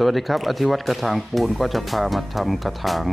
สวัสดีครับ อธิวัตกระถางปูนก็จะพามาทำกระถาง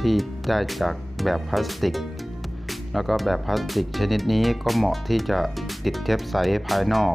ที่ได้จากแบบพลาสติก แล้วก็แบบพลาสติกชนิดนี้ก็เหมาะที่จะติดเทปใสภายนอก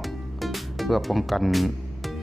เพื่อป้องกัน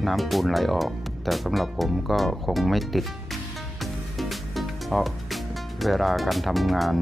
น้ำปูนไหลออก แต่สำหรับผมก็คงไม่ติด เพราะเวลาการทำงาน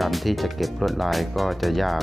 การที่จะเก็บลวดลายก็จะยาก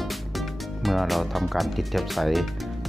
เมื่อเราทำการติดเทปใส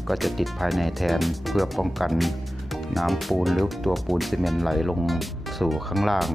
ก็จะติดภายในแทนเพื่อป้องกัน น้ำปูนหรือตัวปูนซีเมนต์ไหลลงสู่ข้างล่าง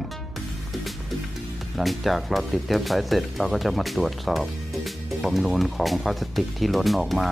หลังจากเราติดเทปใสเสร็จเราก็จะมาตรวจสอบความนูนของพลาสติกที่ล้นออกมา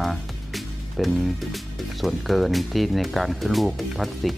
เป็นส่วนเกินที่ในการขึ้นรูปพลาสติก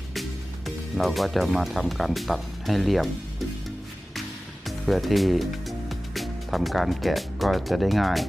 เราก็จะมาทำการตัดให้เรียบ เพื่อที่ทำการแกะก็จะได้ง่าย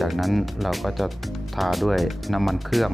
จากนั้นเราก็จะทาด้วยน้ำมันเครื่อง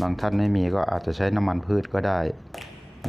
บางท่านไม่มีก็อาจจะใช้น้ำมันพืชก็ได้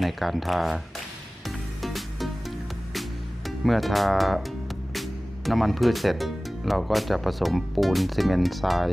ในการทา เมื่อทาน้ำมันพืชเสร็จ เราก็จะผสมปูนซีเมนต์ทราย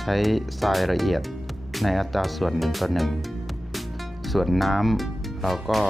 ใช้ทรายละเอียดในอัตราส่วนหนึ่งต่อหนึ่ง ส่วนน้ำเราก็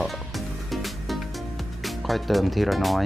ค่อยเติมทีละน้อย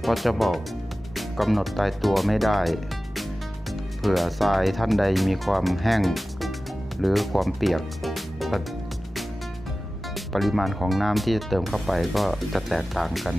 เพราะจะบอกกำหนดตายตัวไม่ได้ เผื่อทรายท่านใดมีความแห้ง หรือความเปียกปรปริมาณของน้ำที่จะเติมเข้าไปก็จะแตกต่างกัน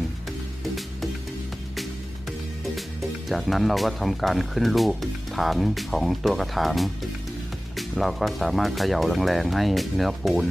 จากนั้นเราก็ทำการขึ้นรูปฐานของตัวกระถาง เราก็สามารถเขย่าแรงๆให้เนื้อปูน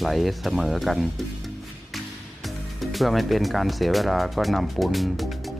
ไหลเสมอกัน เพื่อไม่เป็นการเสียเวลาก็นำปูน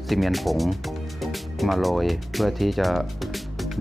ซีเมนต์ผง มาโรยเพื่อที่จะ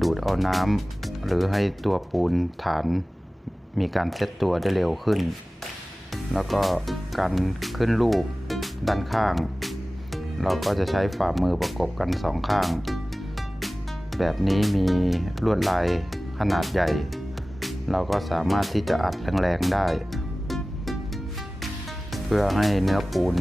ดูดเอาน้ำหรือให้ตัวปูนฐานมีการเซตตัวได้เร็วขึ้น แล้วก็การขึ้นรูปด้านข้าง เราก็จะใช้ฝ่ามือประกบกันสองข้าง แบบนี้มีลวดลายขนาดใหญ่ เราก็สามารถที่จะอัดแรงๆได้ เพื่อให้เนื้อปูน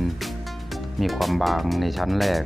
มีความบางในชั้นแรก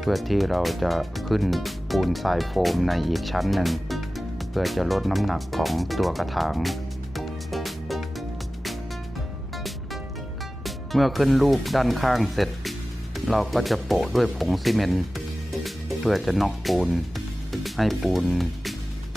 เพื่อที่เราจะขึ้นปูนทรายโฟมในอีกชั้นหนึ่ง เพื่อจะลดน้ำหนักของตัวกระถาง เมื่อขึ้นรูปด้านข้างเสร็จ เราก็จะโปะด้วยผงซีเมนต์เพื่อจะน็อกปูน ให้ปูน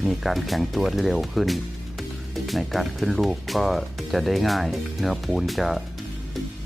มีการแข็งตัวเร็วขึ้น ในการขึ้นรูปก็จะได้ง่าย เนื้อปูนจะ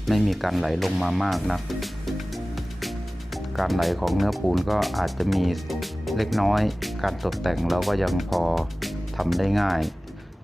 ไม่มีการไหลลงมามากนัก การไหลของเนื้อปูนก็อาจจะมีเล็กน้อย การตกแต่งเราก็ยังพอทำได้ง่าย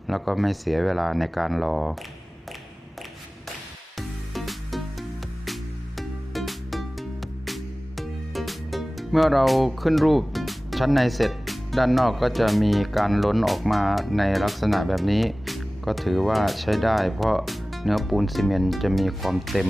แล้วก็ไม่เสียเวลาในการรอเมื่อเราขึ้นรูปชั้นในเสร็จด้านนอกก็จะมีการล้นออกมาในลักษณะแบบนี้ ก็ถือว่าใช้ได้เพราะเนื้อปูนซีเมนต์จะมีความเต็ม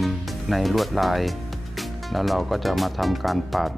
ในลวดลาย แล้วเราก็จะมาทำการปาด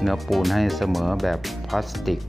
เนื้อปูนให้เสมอแบบพลาสติก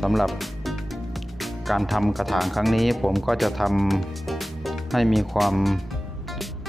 สำหรับการทำกระถางครั้งนี้ผมก็จะทำให้มีความ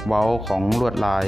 เว้าของลวดลาย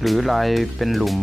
หรือลายเป็นหลุม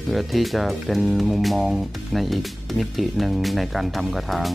เพื่อที่จะเป็นมุมมองในอีกมิติหนึ่งในการทำกระถาง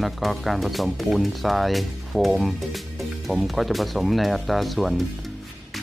แล้วก็การผสมปูนทรายโฟม ผมก็จะผสมในอัตราส่วน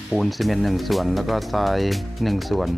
ปูนซีเมนต์หนึ่งส่วน แล้วก็ทราย1ส่วน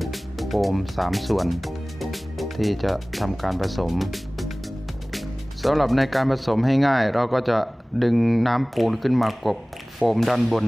โฟม3ส่วน ที่จะทำการผสมสำหรับในการผสมให้ง่าย เราก็จะดึงน้ำปูนขึ้นมากบโฟมด้านบน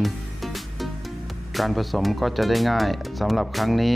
การผสมก็จะได้ง่ายสำหรับครั้งนี้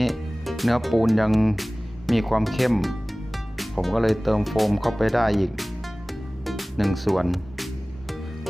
เนื้อปูนยังมีความเข้ม ผมก็เลยเติมโฟมเข้าไปได้อีก1ส่วน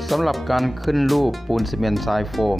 สำหรับการขึ้นรูปปูนซีเมนต์ทรายโฟม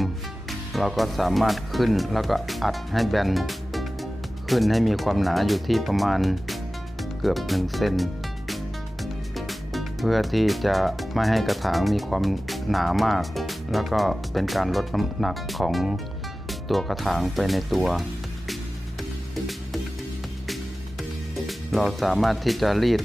เราก็สามารถขึ้นแล้วก็อัดให้แบนขึ้นให้มีความหนาอยู่ที่ประมาณเกือบ1เซนเพื่อที่จะไม่ให้กระถางมีความหนามาก แล้วก็เป็นการลดน้ำหนักของตัวกระถางไปในตัว เราสามารถที่จะรีด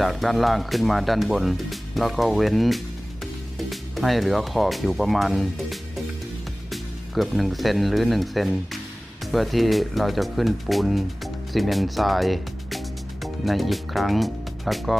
จากด้านล่างขึ้นมาด้านบน แล้วก็เว้นให้เหลือขอบอยู่ประมาณ เกือบ1เซนหรือ1เซนเพื่อที่เราจะขึ้นปูนซีเมนต์ทรายในอีกครั้ง แล้วก็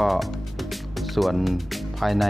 ส่วนภายใน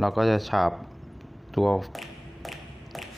เราก็จะฉาบตัว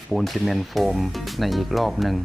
ปูนซีเมนต์โฟมในอีกรอบหนึ่ง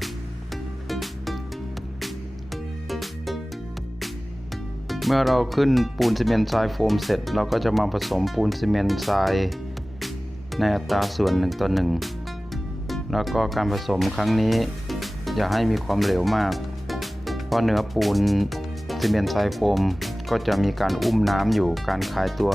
เมื่อเราขึ้นปูนซีเมนต์ทรายโฟมเสร็จ เราก็จะมาผสมปูนซีเมนต์ทรายในอัตราส่วน1ต่อ1 แล้วก็การผสมครั้งนี้ อย่าให้มีความเหลวมาก เพราะเนื้อปูนซีเมนต์ทรายโฟมก็จะมีการอุ้มน้ำอยู่การคายตัว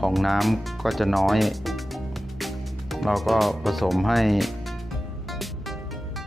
ของน้ำก็จะน้อย เราก็ผสมให้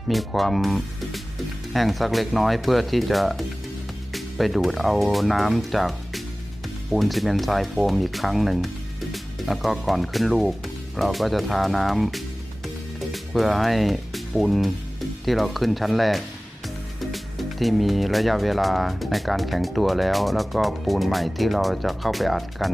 มีความแห้งสักเล็กน้อยเพื่อที่จะไปดูดเอาน้ำจากปูนซีเมนต์ทรายโฟมอีกครั้งหนึ่ง แล้วก็ก่อนขึ้นลูก เราก็จะทาน้ำ เพื่อให้ปูนที่เราขึ้นชั้นแรก ที่มีระยะเวลาในการแข็งตัวแล้ว แล้วก็ปูนใหม่ที่เราจะเข้าไปอัดกัน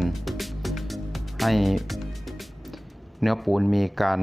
ให้เนื้อปูนมีการ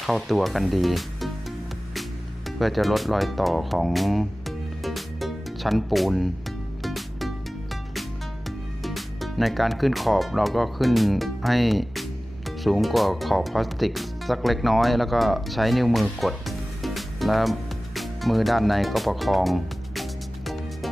เข้าตัวกันดี เพื่อจะลดรอยต่อของชั้นปูน ในการขึ้นขอบเราก็ขึ้นให้ สูงกว่าขอบพลาสติกสักเล็กน้อย แล้วก็ใช้นิ้วมือกด แล้วมือด้านในก็ประคอง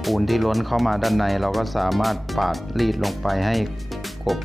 ปูนที่ล้นเข้ามาด้านในเราก็สามารถปาดรีดลงไปให้กบ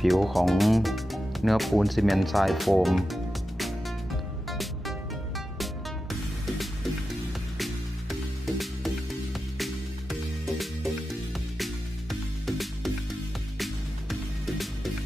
ผิวของเนื้อปูนซีเมนต์ทรายโฟม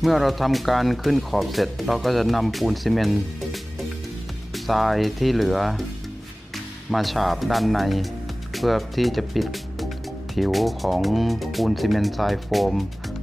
เมื่อเราทำการขึ้นขอบเสร็จ เราก็จะนำปูนซีเมนต์ทรายที่เหลือ มาฉาบด้านใน เพื่อที่จะปิดผิวของปูนซีเมนต์ทรายโฟม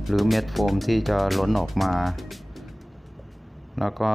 หรือเม็ดโฟมที่จะล้นออกมา แล้วก็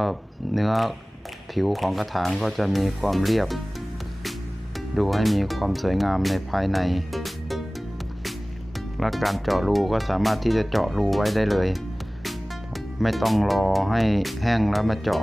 เนื้อผิวของกระถางก็จะมีความเรียบ ดูให้มีความสวยงามในภายใน และการเจาะรูก็สามารถที่จะเจาะรูไว้ได้เลย ไม่ต้องรอให้แห้งแล้วมาเจาะ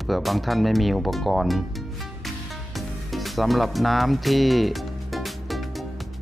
เผื่อบางท่านไม่มีอุปกรณ์สำหรับน้ำที่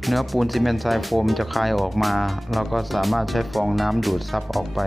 เนื้อปูนซีเมนต์ทรายโฟมจะคายออกมา เราก็สามารถใช้ฟองน้ำดูดซับออกไป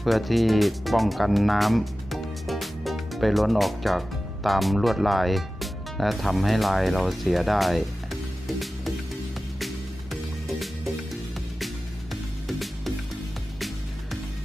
เพื่อที่ป้องกันน้ำไปล้นออกจากตามลวดลาย และทำให้ลายเราเสียได้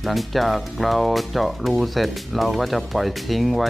หลังจากเราเจาะรูเสร็จเราก็จะปล่อยทิ้งไว้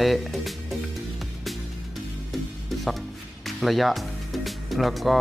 สักระยะ แล้วก็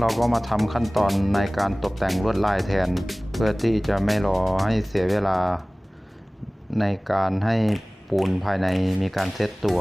เราก็มาทำขั้นตอนในการตกแต่งลวดลายแทน เพื่อที่จะไม่รอให้เสียเวลา ในการให้ปูนภายในมีการเซตตัว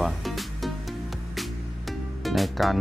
ในการ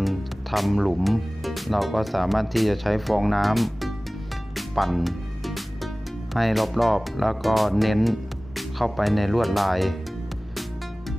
ทำหลุม เราก็สามารถที่จะใช้ฟองน้ำปั่น ให้รอบๆ แล้วก็เน้นเข้าไปในลวดลาย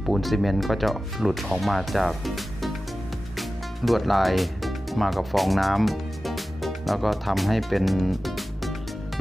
ปูนซีเมนต์ก็จะหลุดออกมาจากลวดลายมากับฟองน้ำแล้วก็ทำให้เป็น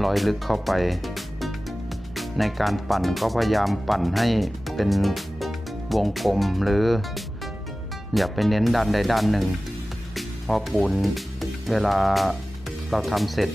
รอยลึกเข้าไป ในการปั่นก็พยายามปั่นให้เป็นวงกลมหรือ อย่าไปเน้นด้านใดด้านหนึ่งเพราะปูนเวลาเราทำเสร็จ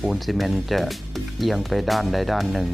ปูนซีเมนต์จะ เอียงไปด้านใดด้านหนึ่ง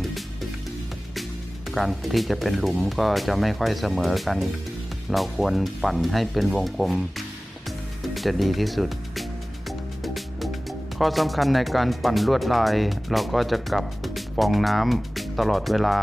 การที่จะเป็นหลุมก็จะไม่ค่อยเสมอกัน เราควรปั่นให้เป็นวงกลม จะดีที่สุด ข้อสำคัญในการปั่นลวดลาย เราก็จะกลับฟองน้ำตลอดเวลา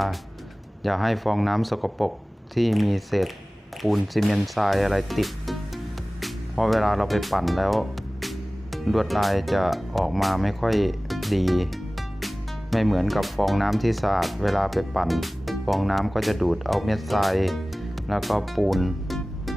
อย่าให้ฟองน้ำสกปรกที่มีเศษปูนซีเมนต์ทรายอะไรติดเพราะเวลาเราไปปั่นแล้วลวดลายจะออกมาไม่ค่อยดี ไม่เหมือนกับฟองน้ำที่สะอาดเวลาไปปั่น ฟองน้ำก็จะดูดเอาเม็ดทรายแล้วก็ปูน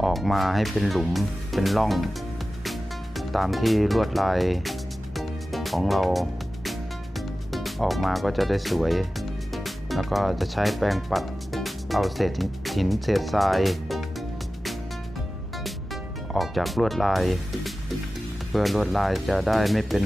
ออกมาให้เป็นหลุมเป็นร่อง ตามที่ลวดลายของเรา ออกมาก็จะได้สวย แล้วก็จะใช้แปรงปัดเอาเศษหินเศษทราย ออกจากลวดลาย เพื่อลวดลายจะได้ไม่เป็น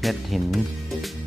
เม็ดหิน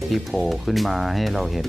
ที่โผล่ขึ้นมาให้เราเห็น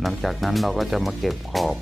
หลังจากนั้นเราก็จะมาเก็บขอบ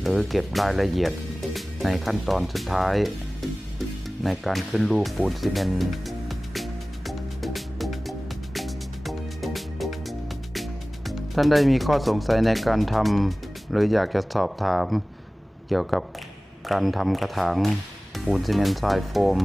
หรือเก็บรายละเอียดในขั้นตอนสุดท้าย ในการขึ้นรูปปูนซีเมนต์ท่านได้มีข้อสงสัยในการทำหรืออยากจะสอบถาม เกี่ยวกับการทำกระถางปูนซีเมนต์ทรายโฟม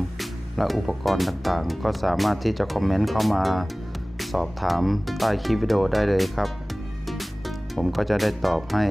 และอุปกรณ์ต่างๆ ก็สามารถที่จะคอมเมนต์เข้ามา สอบถามใต้คลิปวิดีโอได้เลยครับ ผมก็จะได้ตอบให้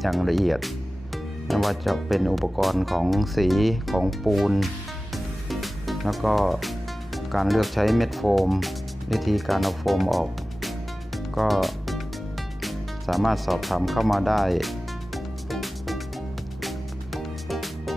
อย่างละเอียด ไม่ว่าจะเป็นอุปกรณ์ของสีของปูน แล้วก็การเลือกใช้เม็ดโฟม วิธีการเอาโฟมออก ก็สามารถสอบถามเข้ามาได้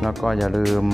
แล้วก็อย่าลืม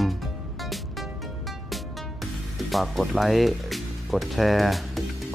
ฝากกดไลค์ กดแชร์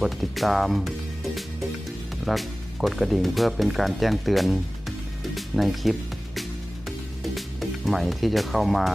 กดติดตาม และกดกระดิ่งเพื่อเป็นการแจ้งเตือนในคลิป ใหม่ที่จะเข้ามา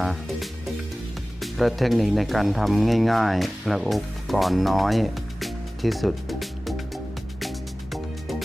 และเทคนิคในการทำง่ายๆ และอุปกรณ์น้อยที่สุด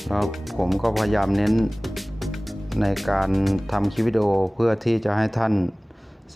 แล้วผมก็พยายามเน้นในการทำคลิปวิดีโอเพื่อที่จะให้ท่าน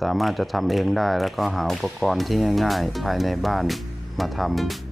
สามารถจะทำเองได้ แล้วก็หาอุปกรณ์ที่ง่าย ๆ ภายในบ้านมาทำ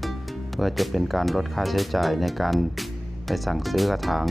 พื่อจะเป็นการลดค่าใช้จ่ายในการไปสั่งซื้อกระถาง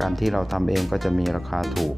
การที่เราทำเองก็จะมีราคาถูก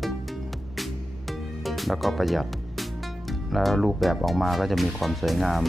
แล้วก็ประหยัด แล้วรูปแบบออกมาก็จะมีความสวยงาม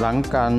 หลังการ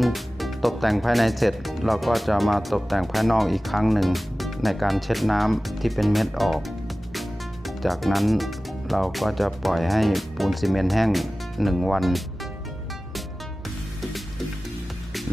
ตกแต่งภายในเสร็จเราก็จะมาตกแต่งภายนอกอีกครั้งหนึ่งในการเช็ดน้ำที่เป็นเม็ดออก จากนั้นเราก็จะปล่อยให้ปูนซีเมนต์แห้ง 1 วัน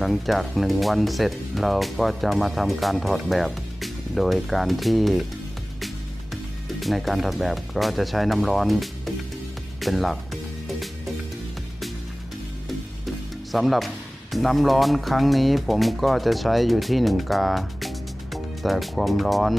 หลังจาก 1 วันเสร็จเราก็จะมาทำการถอดแบบ โดยการที่ ในการถอดแบบก็จะใช้น้ำร้อนเป็นหลักสำหรับน้ำร้อนครั้งนี้ผมก็จะใช้อยู่ที่ 1 กา แต่ความร้อน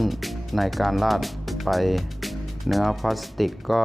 ในการราดไปเนื้อพลาสติกก็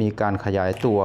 มีการขยายตัว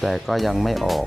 แต่ก็ยังไม่ออก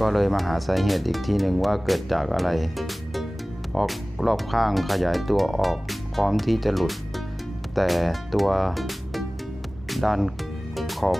ก็เลยมาหาสาเหตุอีกทีหนึ่งว่าเกิดจากอะไรพราะรอบข้างขยายตัวออกพร้อมที่จะหลุด แต่ตัวด้านขอบ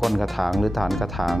ก้นกระถางหรือฐานกระถาง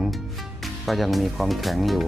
ก็ยังมีความแข็งอยู่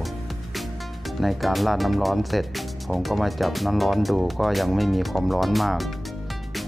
ในการราดน้ำร้อนเสร็จ ผมก็มาจับน้ำร้อนดูก็ยังไม่มีความร้อนมาก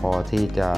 พอที่จะ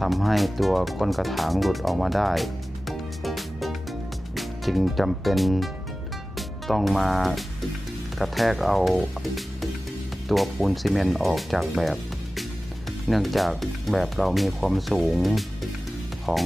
ทำให้ตัวก้นกระถางหลุดออกมาได้ จึงจำเป็น ต้องมากระแทกเอาตัวปูนซีเมนต์ออกจากแบบ เนื่องจากแบบเรามีความสูงของ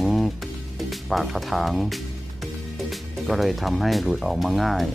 ปากกระถาง ก็เลยทำให้หลุดออกมาง่าย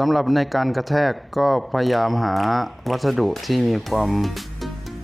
สำหรับในการกระแทกก็พยายามหาวัสดุที่มีความ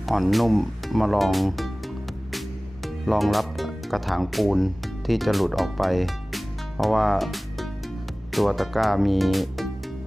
อ่อนนุ่มมาลองรองรับกระถางปูนที่จะหลุดออกไป เพราะว่าตัวตะกร้ามี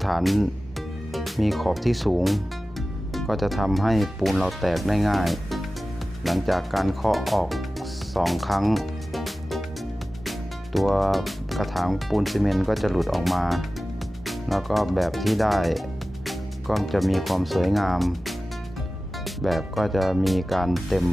ฐานมีขอบที่สูง ก็จะทำให้ปูนเราแตกได้ง่าย หลังจากการเคาะออกสองครั้ง ตัวกระถางปูนซีเมนต์ก็จะหลุดออกมา แล้วก็แบบที่ได้ก็จะมีความสวยงาม แบบก็จะมีการเต็ม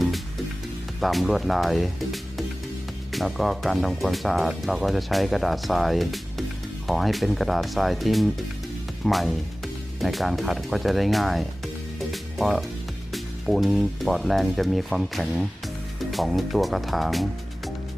ตามลวดลาย แล้วก็การทำความสะอาดเราก็จะใช้กระดาษทราย ขอให้เป็นกระดาษทรายที่ใหม่ในการขัดก็จะได้ง่าย เพราะปูนปลอดแรงจะมีความแข็งของตัวกระถาง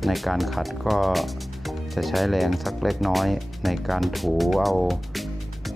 ในการขัดก็จะใช้แรงสักเล็กน้อยในการถูเอา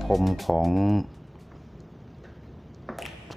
คมของ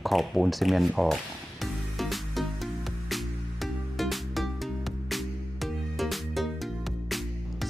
ขอบปูนซีเมนต์ออก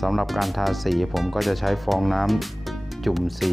สำหรับการทาสีผมก็จะใช้ฟองน้ำจุ่มสี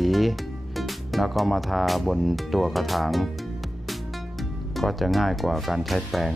แล้วก็มาทาบนตัวกระถาง ก็จะง่ายกว่าการใช้แปรง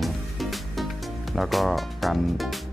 แล้วก็การ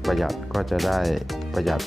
ประหยัดก็จะได้ประหยัด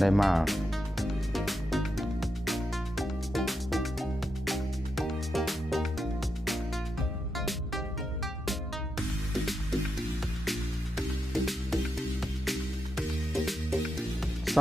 ได้มาก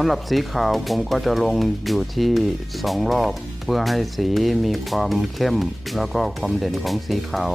ำหรับสีขาวผมก็จะลงอยู่ที่ 2 รอบ เพื่อให้สีมีความเข้มแล้วก็ความเด่นของสีขาว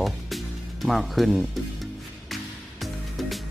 มากขึ้น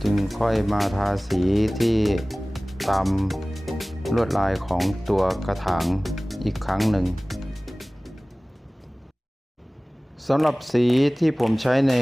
จึงค่อยมาทาสีที่ตามลวดลายของตัวกระถางอีกครั้งหนึ่งสำหรับสีที่ผมใช้ใน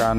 การ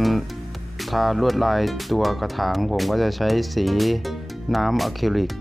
ทาลวดลายตัวกระถาง ผมก็จะใช้สีน้ำอะคริลิก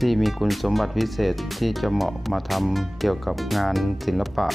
ที่มีคุณสมบัติพิเศษที่จะเหมาะมาทำเกี่ยวกับงานศิลปะ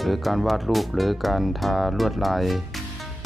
หรือการวาดรูปหรือการทาลวดลาย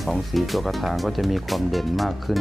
ของสีตัวกระถางก็จะมีความเด่นมากขึ้น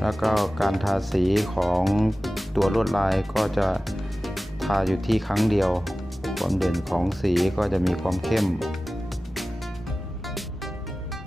แล้วก็การทาสีของตัวลวดลายก็จะทาอยู่ที่ครั้งเดียว ความเด่นของสีก็จะมีความเข้ม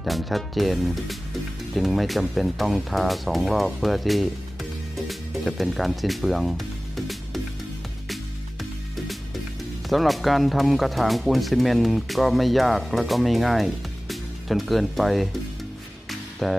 อย่างชัดเจน จึงไม่จำเป็นต้องทาสองรอบเพื่อที่ จะเป็นการสิ้นเปลืองสำหรับการทำกระถางปูนซีเมนต์ก็ไม่ยากและก็ไม่ง่าย จนเกินไป แต่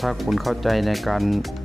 ถ้าคุณเข้าใจในการ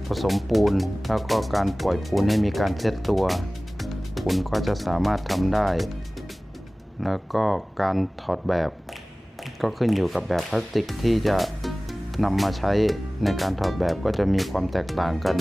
ผสมปูน แล้วก็การปล่อยปูนให้มีการเซตตัว คุณก็จะสามารถทำได้ แล้วก็การถอดแบบ ก็ขึ้นอยู่กับแบบพลาสติกที่จะนำมาใช้ในการถอดแบบก็จะมีความแตกต่างกัน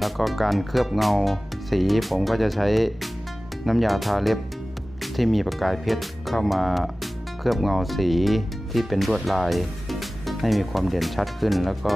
แล้วก็การเคลือบเงาสีผมก็จะใช้น้ำยาทาเล็บที่มีประกายเพชรเข้ามาเคลือบเงาสีที่เป็นลวดลาย ให้มีความเด่นชัดขึ้น แล้วก็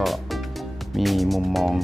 มีมุมมอง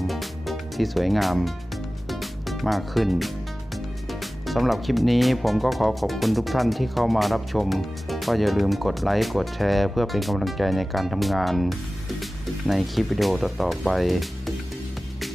ที่สวยงามมากขึ้นสำหรับคลิปนี้ผมก็ขอขอบคุณทุกท่านที่เข้ามารับชม ก็อย่าลืมกดไลค์กดแชร์ เพื่อเป็นกำลังใจในการทำงานในคลิปวิดีโอต่อๆไป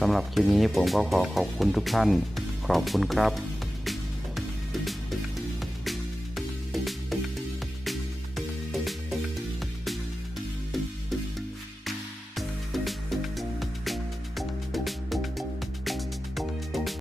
สำหรับคลิปนี้ผมก็ขอขอบคุณทุกท่าน ขอบคุณครับ